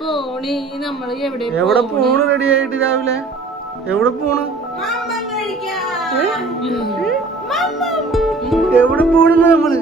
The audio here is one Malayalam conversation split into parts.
പോണി? നമ്മൾ എവിടെ എവിടെ പോണ്? റെഡി ആയിട്ട് രാവിലെ? എവിടെ പോണ്? എവിടെ പോണെന്ന് നമ്മൾ?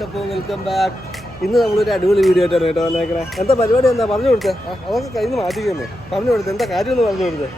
വെൽക്കം ബാക്ക് ഇന്ന് നമ്മളൊരു അടിപൊളി വീഡിയോ ആയിട്ടാണ് കേട്ടോ വന്നേക്കണേ. എന്താ പരിപാടി എന്താ? പറഞ്ഞു കൊടുത്തേ. അതൊക്കെ അതൊക്കെ കഴിഞ്ഞ് മാറ്റിക്കുന്നേ. പറഞ്ഞു കൊടുത്തേ. എന്താ കാര്യം ഒന്ന് പറഞ്ഞു കൊടുത്തേ.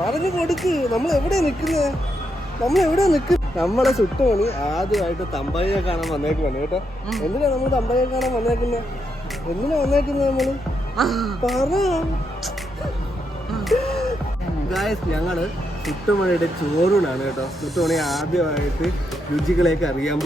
പറഞ്ഞു കൊടുക്ക്. നമ്മൾ എവിടെയാണ് നിൽക്കുന്നത് നമ്മൾ എവിടെയാ നിൽക്കുന്നത് നമ്മളെ ചുട്ടുമണി ആദ്യമായിട്ട് തമ്പയെ കാണാൻ വന്നേക്കുവാണ് കേട്ടോ. എന്തിനാ നമ്മൾ തമ്പയെ കാണാൻ വന്നേക്കുന്നത് എന്തിനാ വന്നേക്കുന്നത് നമ്മൾ പറ. ഗായസ് ഞങ്ങൾ ചുട്ടുമണിയുടെ ചോറൂണാണ് കേട്ടോ. ചുട്ടുമണി ആദ്യമായിട്ട് രുചികളെയൊക്കെ അറിയാൻ.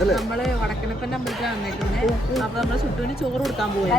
അല്ലേ? നമ്മൾ വടക്കനപ്പന്റെ അമ്പലത്തിലാണ് വന്നേക്കുന്നത് അപ്പൊ നമ്മൾ ചുട്ടുവിന് ചോറ് കൊടുക്കാൻ പോയി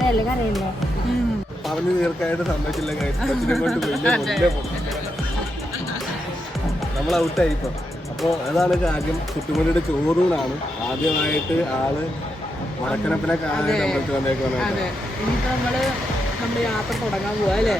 പറഞ്ഞു തീർക്കായിട്ട് സമ്മതിച്ചില്ല കൊണ്ട് വലിയ നമ്മൾ ഔട്ടായി ഇപ്പൊ അപ്പോൾ അതാണ് കാര്യം. ചുട്ടുമണിയുടെ ചോറൂണാണ്. ആദ്യമായിട്ട് ആൾ വടക്കനപ്പിനെ കാണാനായിട്ട് അമ്പലത്തിൽ വന്നേക്കുവാണ് നമ്മുടെ യാത്ര തുടങ്ങാൻ പോവാ അല്ലേ?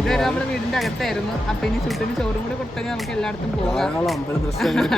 ഇതുവരെ നമ്മൾ വീടിന്റെ അകത്തായിരുന്നു. അപ്പൊ ഇനി ചുട്ടിന് ചോറും കൂടി കൊടുത്തെങ്കിൽ നമുക്ക് എല്ലായിടത്തും പോകാം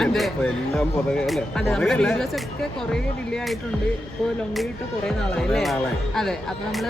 അതെ. നമ്മുടെ വീഡിയോസ് ഒക്കെ കുറെ ഡിലേ ആയിട്ടുണ്ട്. ഇപ്പൊ ലോങ് ഇട്ട് കുറെ നാളായി അല്ലേ? അതെ അപ്പൊ നമ്മൾ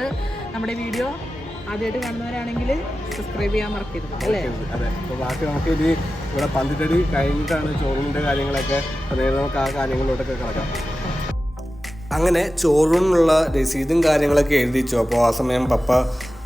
നമ്മുടെ വീഡിയോ ആദ്യമായിട്ട് കാണുന്നവരാണെങ്കിൽ സബ്സ്ക്രൈബ് ചെയ്യാൻ മറക്കരുത് അല്ലേ? അതെ അപ്പോൾ ബാക്കി നമുക്ക് ഇനി ഇവിടെ പന്തിട്ടടി കഴിഞ്ഞിട്ടാണ് ചോറിന്റെ കാര്യങ്ങളൊക്കെ. അതായത് നമുക്ക് ആ കാര്യങ്ങളിലോട്ടൊക്കെ കിടക്കാം. അങ്ങനെ ചോറിനുള്ള രസീതും കാര്യങ്ങളൊക്കെ എഴുതിച്ചു അപ്പോൾ ആ സമയം പപ്പ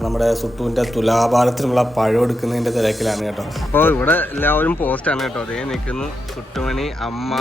നമ്മുടെ സുട്ടുവിന്റെ തുലാഭാരത്തിനുള്ള പഴം എടുക്കുന്നതിന്റെ തിരക്കിലാണ് കേട്ടോ. അപ്പോൾ ഇവിടെ എല്ലാവരും പോസ്റ്റാണ് കേട്ടോ. അതേ നിൽക്കുന്നു സുട്ടുമണി അമ്മ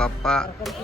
പപ്പ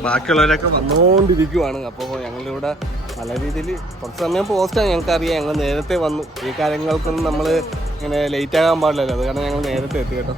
ബാക്കിയുള്ളവരൊക്കെ വന്നുകൊണ്ടിരിക്കുവാണ്. അപ്പോൾ ഞങ്ങളിവിടെ നല്ല രീതിയിൽ കുറച്ച് സമയം പോസ്റ്റാണ് ഞങ്ങൾക്കറിയാം ഞങ്ങൾ നേരത്തെ വന്നു. ഈ കാര്യങ്ങൾക്കൊന്നും നമ്മൾ ഇങ്ങനെ ലേറ്റ് ആകാൻ പാടില്ലല്ലോ. അത് കാരണം ഞങ്ങൾ നേരത്തെ എത്തി കേട്ടോ.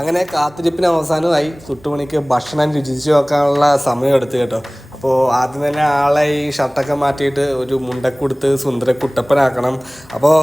അങ്ങനെ കാത്തിരിപ്പിന് അവസാനമായി സുട്ടുമണിക്ക് ഭക്ഷണം രുചിച്ചു വെക്കാനുള്ള സമയം എടുത്തു കേട്ടോ. അപ്പോൾ ആദ്യം തന്നെ ആളെ ഈ ഷർട്ടൊക്കെ മാറ്റിയിട്ട് ഒരു മുണ്ടക്കുടുത്ത് സുന്ദര കുട്ടപ്പനാക്കണം അപ്പോൾ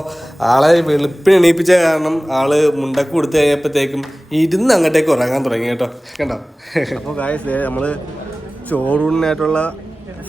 ആളെ വെളുപ്പിന് എണീപ്പിച്ച കാരണം ആൾ മുണ്ടക്കുടുത്ത് കൊടുത്ത് കഴിഞ്ഞപ്പോഴത്തേക്കും ഇരുന്ന് അങ്ങോട്ടേക്ക് ഉറങ്ങാൻ തുടങ്ങി കേട്ടോ. കണ്ടോ? അപ്പോൾ ഗായസ് നമ്മൾ ചോറൂണിനായിട്ടുള്ള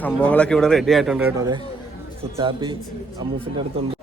സംഭവങ്ങളൊക്കെ ഇവിടെ റെഡി ആയിട്ടുണ്ട് കേട്ടോ. അതെ. സുത്താപ്പി അമ്മൂസിന്റെ അടുത്തുണ്ട്.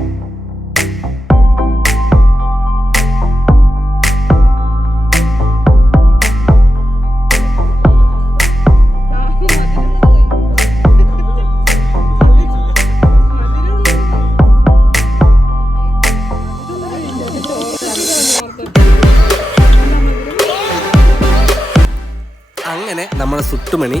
നമ്മുടെ സുട്ടുമണി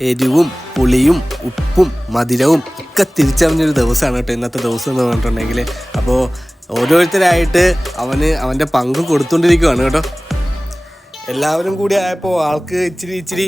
എരിവും പുളിയും ഉപ്പും മധുരവും ഒക്കെ തിരിച്ചറിഞ്ഞൊരു ദിവസമാണ് കേട്ടോ ഇന്നത്തെ ദിവസം എന്ന് പറഞ്ഞിട്ടുണ്ടെങ്കിൽ. അപ്പോൾ ഓരോരുത്തരായിട്ട് അവന് അവന്റെ പങ്ക് കൊടുത്തുകൊണ്ടിരിക്കുവാണ് കേട്ടോ. എല്ലാവരും കൂടി ആയപ്പോൾ ആൾക്ക് ഇച്ചിരി ഇച്ചിരി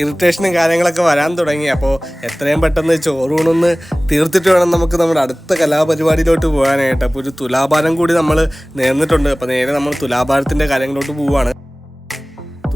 ഇറിറ്റേഷനും കാര്യങ്ങളൊക്കെ വരാൻ തുടങ്ങി. അപ്പോൾ എത്രയും പെട്ടെന്ന് ചോറൂണൊന്ന് തീർത്തിട്ട് വേണം നമുക്ക് നമ്മുടെ അടുത്ത കലാപരിപാടിയിലോട്ട് പോകാനായിട്ട്. അപ്പോൾ ഒരു തുലാഭാരം കൂടി നമ്മൾ നേർന്നിട്ടുണ്ട്. അപ്പോൾ നേരെ നമ്മൾ തുലാഭാരത്തിന്റെ കാര്യങ്ങളിലോട്ട് പോവുകയാണ്.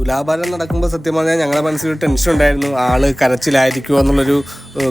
തുലാഭാരം നടക്കുമ്പോൾ സത്യം പറഞ്ഞാൽ ഞങ്ങളുടെ മനസ്സിൽ ടെൻഷൻ ഉണ്ടായിരുന്നു. ആൾ കരച്ചിലായിരിക്കുമോ എന്നുള്ളൊരു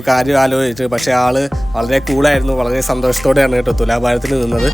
കാര്യം ആലോചിച്ചു പക്ഷേ ആൾ വളരെ കൂളായിരുന്നു വളരെ സന്തോഷത്തോടെയാണ് കേട്ടോ തുലാഭാരത്തിന് നിന്നത്.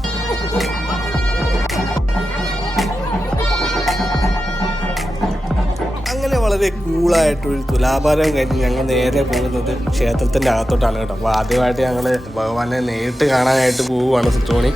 വളരെ കൂളായിട്ടൊരു തുലാഭാരം കഴിഞ്ഞ് ഞങ്ങൾ നേരെ പോകുന്നത് ക്ഷേത്രത്തിന്റെ അകത്തോട്ടാണ് കേട്ടോ. അപ്പോൾ ആദ്യമായിട്ട് ഞങ്ങൾ ഭഗവാനെ നേരിട്ട് കാണാനായിട്ട് പോവുകയാണ് സുത്തോണി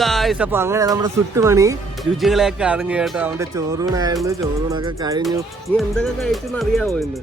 ഗായ്സ് അപ്പൊ അങ്ങനെ നമ്മുടെ സുട്ടുപണി രുചികളെയൊക്കെ അറിഞ്ഞു കേട്ടോ. അവന്റെ ചോറൂണായിരുന്നു ചോറൂണൊക്കെ കഴിഞ്ഞു. നീ എന്തൊക്കെ കഴിച്ചെന്ന് അറിയാവോ ഇന്ന്?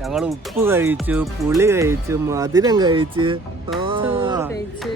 ഞങ്ങൾ ഉപ്പ് കഴിച്ചു പുളി കഴിച്ചു മധുരം കഴിച്ച്.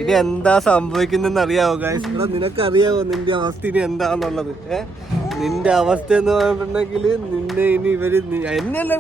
ഇനി എന്താ സംഭവിക്കുന്നെന്ന് അറിയാവോ ഗായ്സ് ഇവിടെ നിനക്ക് അറിയാവോ നിന്റെ അവസ്ഥ ഇനി എന്താന്നുള്ളത്? ഏഹ് നിന്റെ അവസ്ഥ എന്ന് പറഞ്ഞിട്ടുണ്ടെങ്കിൽ നിന്നെ ഇനി ഇവർ എന്നെയല്ലേ എന്നെയല്ല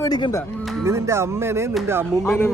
നിന്റെ അമ്മേനെ നിന്റെ അമ്മൂമ്മേനെ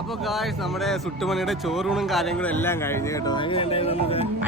അപ്പൊ ഗായ്സ് നമ്മുടെ സുട്ടുമണിയുടെ ചോറൂണും കാര്യങ്ങളും എല്ലാം കഴിഞ്ഞു കേട്ടോ.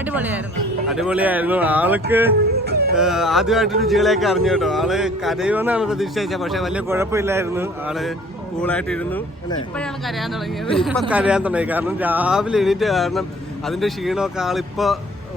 അടിപൊളിയായിരുന്നു. അടിപൊളിയായിരുന്നു. ആൾക്ക് ആദ്യമായിട്ട് രുചികളെയൊക്കെ അറിഞ്ഞു കേട്ടോ. ആൾ കരയുമെന്നാണ് പ്രതീക്ഷിച്ചത് പക്ഷെ വലിയ കുഴപ്പമില്ലായിരുന്നു. ആൾ കൂളായിട്ടിരുന്നു. അല്ലേ? ഇപ്പൊ കരയാൻ തുടങ്ങി. കാരണം രാവിലെ എണീറ്റ് കാരണം അതിന്റെ ക്ഷീണമൊക്കെ ആളിപ്പോ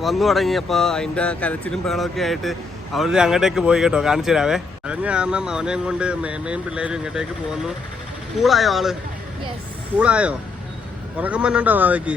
വന്നു തുടങ്ങിയപ്പോ അതിന്റെ കരച്ചിലും പേളൊക്കെ ആയിട്ട് അവിടെ അങ്ങോട്ടേക്ക് പോയി കേട്ടോ. കാണിച്ചു തരാവേ. കരഞ്ഞ കാരണം അവനെയും കൊണ്ട് മേമയും പിള്ളേരും ഇങ്ങോട്ടേക്ക് പോകുന്നു. കൂളായോ ആൾ? കൂളായോ? ഉറക്കം വന്നുണ്ടോ ഭാവയ്ക്ക്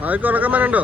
ഭാവയ്ക്ക് ഉറക്കം വന്നുണ്ടോ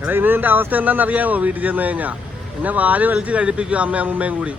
എടാ ഇനി നിന്റെ അവസ്ഥ എന്താണെന്ന് അറിയാമോ വീട്ടിൽ ചെന്ന് കഴിഞ്ഞാ? എന്നെ വാൽ വലിച്ച് കഴിപ്പിക്കും അമ്മയും അമ്മയും കൂടി.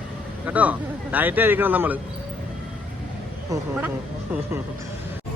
കേട്ടോ? ഡയറ്റ് ആയിരിക്കണം നമ്മൾ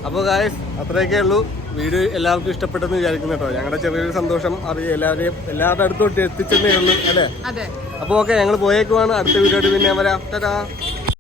അപ്പോൾ ഗായസ് അത്രയൊക്കെ ഉള്ളൂ. വീഡിയോ എല്ലാവർക്കും ഇഷ്ടപ്പെട്ടെന്ന് വിചാരിക്കുന്നു കേട്ടോ. ഞങ്ങളുടെ ചെറിയൊരു സന്തോഷം അറിയാം എല്ലാവരെയും എല്ലാവരുടെ അടുത്തോട്ട് എത്തിച്ചെന്നേ ഉള്ളൂ അല്ലേ? അതെ. അപ്പോൾ ഓക്കെ ഞങ്ങൾ പോയേക്കുവാണ്. അടുത്ത വീഡിയോ ആയിട്ട് പിന്നെ വരാം. ടാറ്റാ.